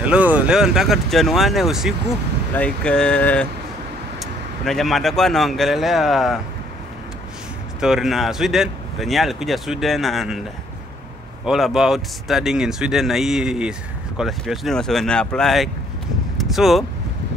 Hello, leo nataka tuchanuane usiku like uh, kuna jamaa atakuwa anaongelelea story na Sweden venye alikuja Sweden and all about studying in Sweden na hii scholarship ya Sweden wasa wana apply. So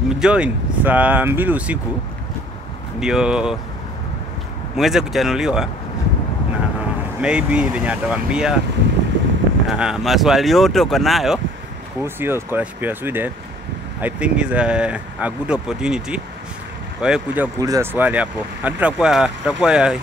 mjoin saa mbili usiku ndio muweze kuchanuliwa na maybe venye atawambia na maswali yote uko nayo kuhusu hiyo scholarship ya Sweden I think is a, a good opportunity kwa hiyo kuja kuuliza swali hapo. Hatutakuwa tutakuwa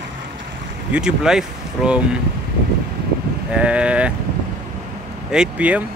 YouTube live from eh, 8 pm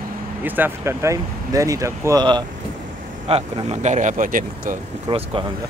East African time, then itakuwa ah, kuna magari hapa, wacha cross kwanza.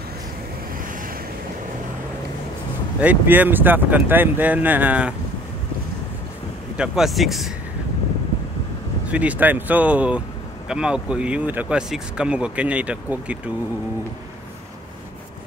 8 pm East African time, then uh, itakuwa 6 Swedish time. So kama uko EU itakuwa 6, kama uko Kenya itakuwa kitu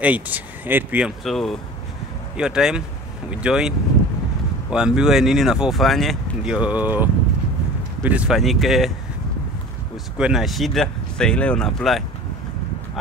8 8 pm. So hiyo time ujoin, waambiwe nini unafaa ufanye, ndio vitu zifanyike, usikuwe na shida saa ile una apply.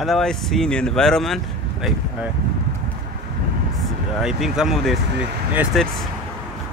Otherwise hii ni environment like I, think some of the estates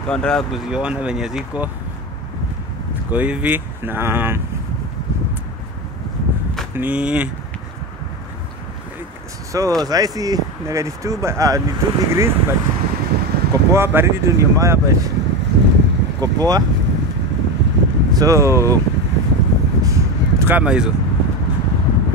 tunataka kuziona venye ziko ziko hivi na ni so saisi negative 2 but, uh, ni 2 degrees but kopoa baridi tu ndio mbaya but kopoa so kama hizo.